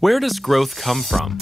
Where does growth come from?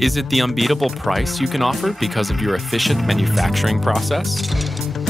Is it the unbeatable price you can offer because of your efficient manufacturing process?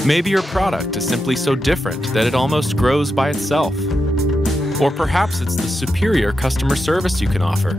Maybe your product is simply so different that it almost grows by itself. Or perhaps it's the superior customer service you can offer.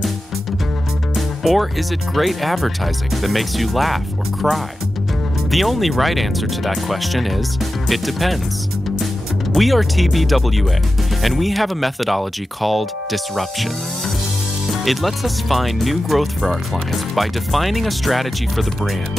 Or is it great advertising that makes you laugh or cry? The only right answer to that question is it depends. We are TBWA, and we have a methodology called disruption. It lets us find new growth for our clients by defining a strategy for the brand,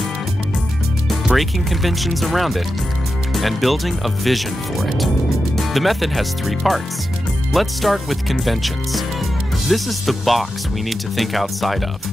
breaking conventions around it, and building a vision for it. The method has three parts. Let's start with conventions. This is the box we need to think outside of.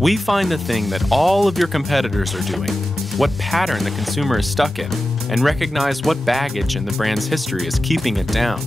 We find the thing that all of your competitors are doing, what pattern the consumer is stuck in, and recognize what baggage in the brand's history is keeping it down.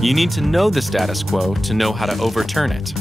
You need to know the status quo to know how to overturn it.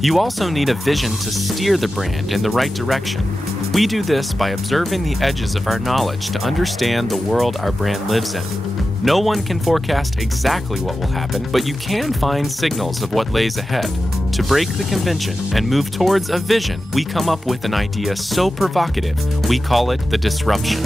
You also need a vision to steer the brand in the right direction. We do this by observing the edges of our knowledge to understand the world our brand lives in. No one can forecast exactly what will happen, but you can find signals of what lays ahead. To break the convention and move towards a vision, we come up with an idea so provocative, we call it the disruption.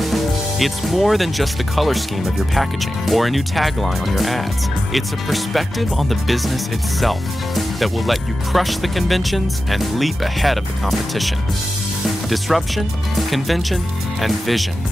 It's more than just the color scheme of your packaging or a new tagline on your ads. It's a perspective on the business itself that will let you crush the conventions and leap ahead of the competition. Disruption, convention, and vision.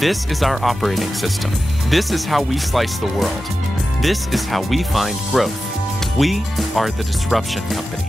This is our operating system. This is how we slice the world. This is how we find growth. We are the Disruption Company.